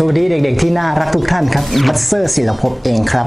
สวัสดีเด็กๆที่น่ารักทุกท่านครับบัสเซอร์ศิลภพเองครับ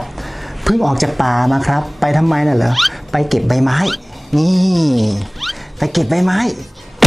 เพิ่งออกจากป่ามาครับ ไปทำไมน่ะเหรอไปเก็บใบไม้ นี่ ไปเก็บใบไม้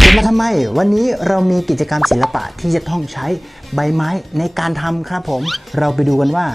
เก็บมาทำไม วันนี้เรามีกิจกรรมศิลปะที่จะต้องใช้ใบไม้ในการทำครับผม เราไปดูกันว่า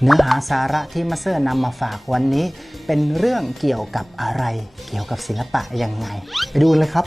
เนื้อหาสาระที่มาสเซอร์นำมาฝากวันนี้ เป็นเรื่องเกี่ยวกับอะไร เกี่ยวกับศิลปะยังไง ไปดูเลยครับ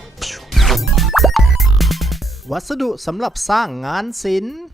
วัสดุสำหรับสร้างงานศิลป์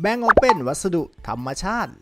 แบ่งออกเป็นวัสดุธรรมชาติ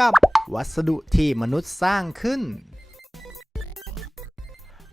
กับวัสดุที่มนุษย์สร้างขึ้น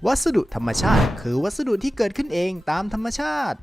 วัสดุธรรมชาติคือวัสดุที่เกิดขึ้นเองตามธรรมชาติ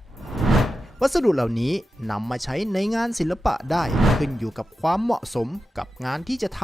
วัสดุเหล่านี้นำมาใช้ในงานศิลปะได้ขึ้นอยู่กับความเหมาะสมกับงานที่จะท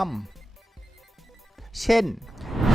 ำเช่น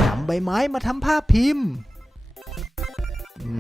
นำใบไม้มาทำผ้าพิมพ์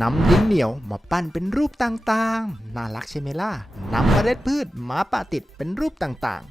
นำดินเหนียวมาปั้นเป็นรูปต่างๆ น่ารักใช่ไหมล่ะนำเมล็ดพืชมาปะติดเป็นรูปต่าง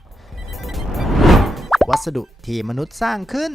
ๆ วัสดุที่มนุษย์สร้างขึ้น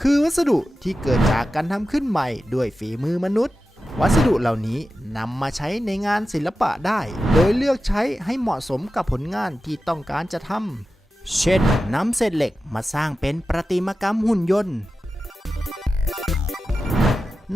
คือวัสดุที่เกิดจากการทำขึ้นใหม่ด้วยฝีมือมนุษย์ วัสดุเหล่านี้นำมาใช้ในงานศิลปะได้ โดยเลือกใช้ให้เหมาะสมกับผลงานที่ต้องการจะทำเช่นนำเศษเหล็กมาสร้างเป็นประติมากรรมหุ่นยนต์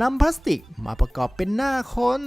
นำพลาสติกมาประกอบเป็นหน้าคน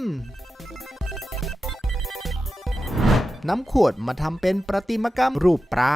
นำขวดมาทำเป็นประติมากรรมรูปปลา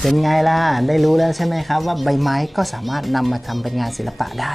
เป็นไงล่ะ ได้รู้แล้วใช่ไหมครับ ว่าใบไม้ก็สามารถนำมาทำเป็นงานศิลปะได้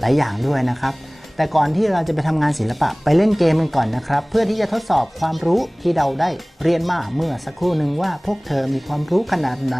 หลายอย่างด้วยนะครับ แต่ก่อนที่เราจะไปทำงานศิลปะไปเล่นเกมกันก่อนนะครับ เพื่อที่จะทดสอบความรู้ที่เราได้เรียนมาเมื่อสักครู่หนึ่งว่าพวกเธอมีความรู้ขนาดไหน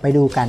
ไปดูกัน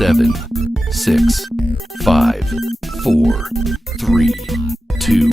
seven, six, five, four, three, two,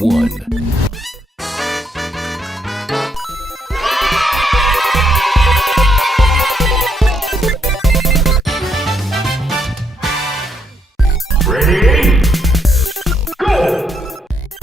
one.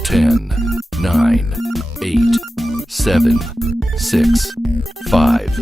Ten, nine, eight, seven, six, five,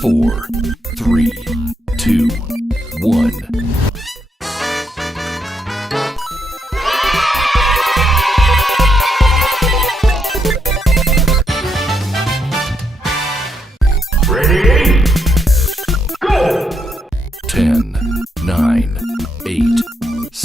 four, three,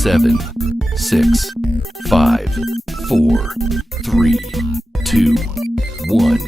seven, six, five, four, three, two, one.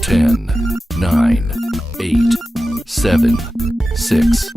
Ten, nine, eight, seven, six,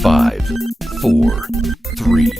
five, four, three,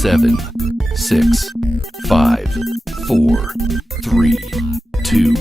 seven, six, five, four, three, two,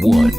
one.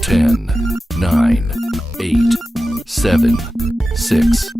Ten, nine, eight, seven, six,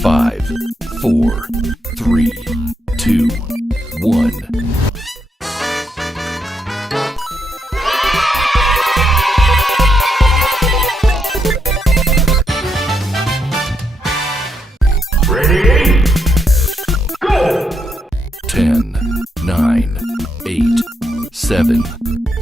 five,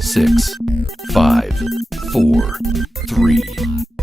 six, five, four, three,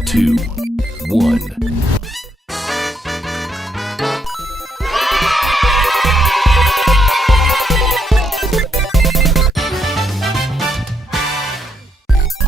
two, one.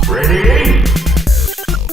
Ready?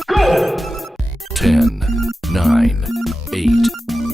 Go! Ten, nine, eight,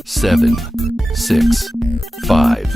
seven, six, five,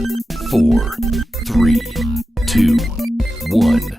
four, three, two, one.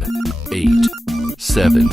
Nine, eight, seven,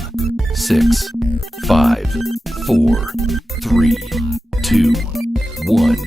six, five, four, three, two, one.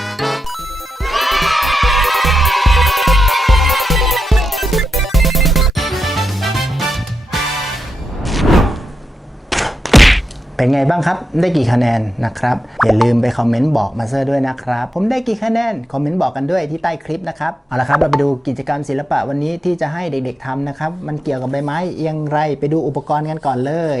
เป็นไงบ้างครับ ได้กี่คะแนนนะครับ อย่าลืมไปคอมเมนต์บอกมาเซอร์ด้วยนะครับ ผมได้กี่คะแนน คอมเมนต์บอกกันด้วยที่ใต้คลิปนะครับ เอาละครับ เราไปดูกิจกรรมศิลปะวันนี้ที่จะให้เด็กๆทำนะครับ มันเกี่ยวกับใบไม้เอียงไร ไปดูอุปกรณ์กันก่อนเลย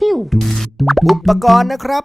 ปิ้ว อุปกรณ์นะครับ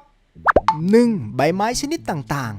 1. ใบไม้ชนิดต่าง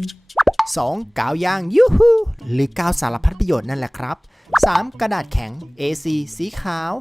ๆ 2. กาวยางยูฮูหรือกาวสารพัดประโยชน์นั่นแหละครับ 3. กระดาษแข็ง A4 สีขาว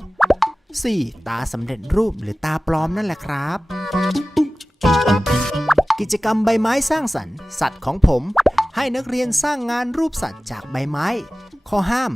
4. ตาสำเร็จรูปหรือตาปลอมนั่นแหละครับ กิจกรรมใบไม้สร้างสรรค์สัตว์ของผม ให้นักเรียนสร้างงานรูปสัตว์จากใบไม้ ข้อห้าม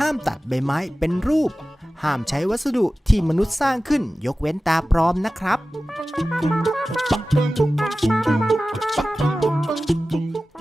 ห้ามตัดใบไม้เป็นรูป ห้ามใช้วัสดุที่มนุษย์สร้างขึ้น ยกเว้นตาปลอมนะครับ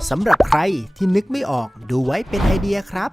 สำหรับใครที่นึกไม่ออกดูไว้เป็นไอเดียครับ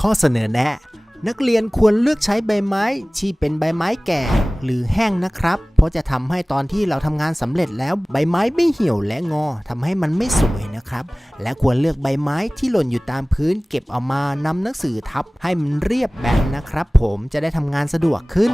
ข้อเสนอแนะ นักเรียนควรเลือกใช้ใบไม้ที่เป็นใบไม้แก่ หรือแห้งนะครับ เพราะจะทำให้ตอนที่เราทำงานสำเร็จแล้วใบไม้ไม่เหี่ยวและงอทำให้มันไม่สวยนะครับ และควรเลือกใบไม้ที่หล่นอยู่ตามพื้น เก็บเอามานำหนังสือทับให้มันเรียบแบนนะครับ ผมจะได้ทำงานสะดวกขึ้น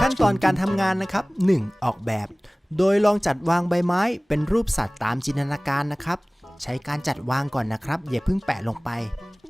ขั้นตอนการทำงานนะครับ 1. ออกแบบ โดยลองจัดวางใบไม้เป็นรูปสัตว์ตามจินตนาการนะครับ ใช้การจัดวางก่อนนะครับ อย่าเพิ่งแปะลงไป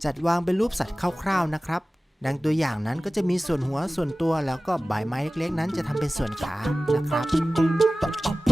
จัดวางเป็นรูปสัตว์คร่าวๆนะครับ ดังตัวอย่างนั้นก็จะมีส่วนหัวส่วนตัวแล้วก็ใบไม้เล็กๆ นั้นจะทำเป็นส่วนขานะครับ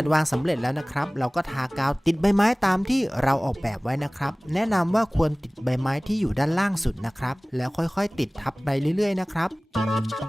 จัดวางสำเร็จแล้วนะครับ เราก็ทากาวติดใบไม้ตามที่เราออกแบบไว้นะครับ แนะนำว่าควรติดใบไม้ที่อยู่ด้านล่างสุดนะครับ แล้วค่อยๆ ติดทับไปเรื่อยๆนะครับ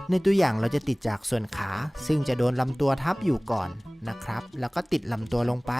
ในตัวอย่างเราจะติดจากส่วนขา ซึ่งจะโดนลำตัวทับอยู่ก่อนนะครับ แล้วก็ติดลำตัวลงไป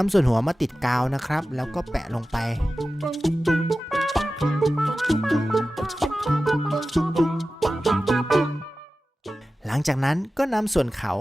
นำส่วนหัวมาติดกาวนะครับ แล้วก็แปะลงไป หลังจากนั้นก็นำส่วนเขา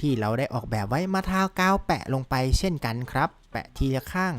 ที่เราได้ออกแบบไว้มาทากาวแปะลงไปเช่นกันครับ แปะทีละข้าง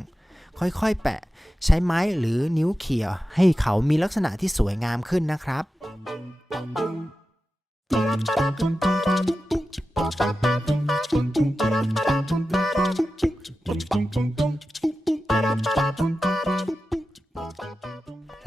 ค่อยๆ แปะ ใช้ไม้หรือนิ้วเขี่ยให้เขามีลักษณะที่สวยงามขึ้นนะครับ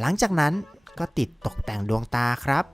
หลังจากนั้นก็ติดตกแต่งดวงตาครับ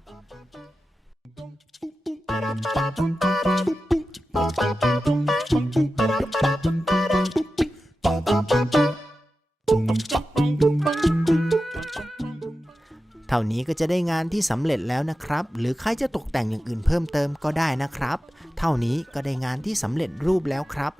เท่านี้ก็จะได้งานที่สำเร็จแล้วนะครับ หรือใครจะตกแต่งอย่างอื่นเพิ่มเติมก็ได้นะครับ เท่านี้ก็ได้งานที่สำเร็จรูปแล้วครับ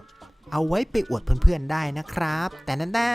เอาไว้ไปอวดเพื่อนๆได้นะครับ แต่นั้นด้า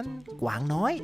นกวางน้อย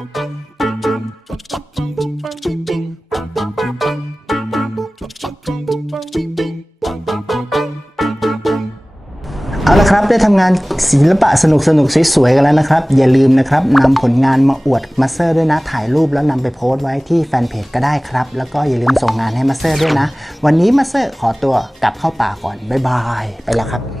เอาละครับได้ทำงานศิลปะสนุกสนุกสวยๆกันแล้วนะครับ อย่าลืมนะครับนำผลงานมาอวดมาสเตอร์ด้วยนะ ถ่ายรูปแล้วนำไปโพสต์ไว้ที่แฟนเพจก็ได้ครับ แล้วก็อย่าลืมส่งงานให้มาสเตอร์ด้วยนะ วันนี้มาสเตอร์ขอตัวกลับเข้าป่าก่อน บ๊ายบาย ไปแล้วครับ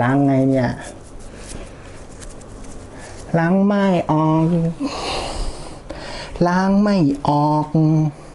ล้างไงเนี่ย ล้างไม่ออก ล้างไม่ออก